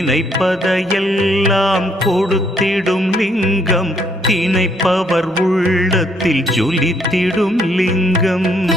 நினைப்பதையெல்லாம் கொடுத்திடும் லிங்கம் திணைப்பவர் உள்ளத்தில் ஜொலித்திடும் லிங்கம்.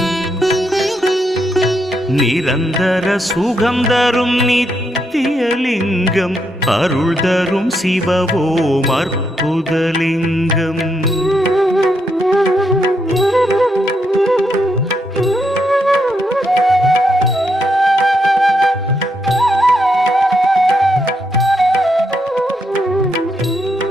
நிரந்தர சுகம் தரும் நித்தியலிங்கம் அருள் தரும் சிவவோம் அற்புதலிங்கம்.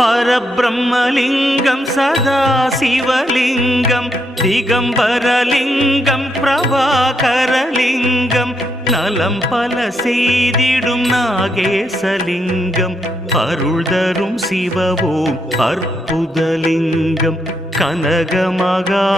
பரபிரம்மலிங்கம் சதா சிவலிங்கம் திகம்பரலிங்கம் பிரபாகரலிங்கம் நலம் பல செய்திடும் நாகேசலிங்கம் அருள் தரும் சிவவோம் அற்புதலிங்கம் கனகமகா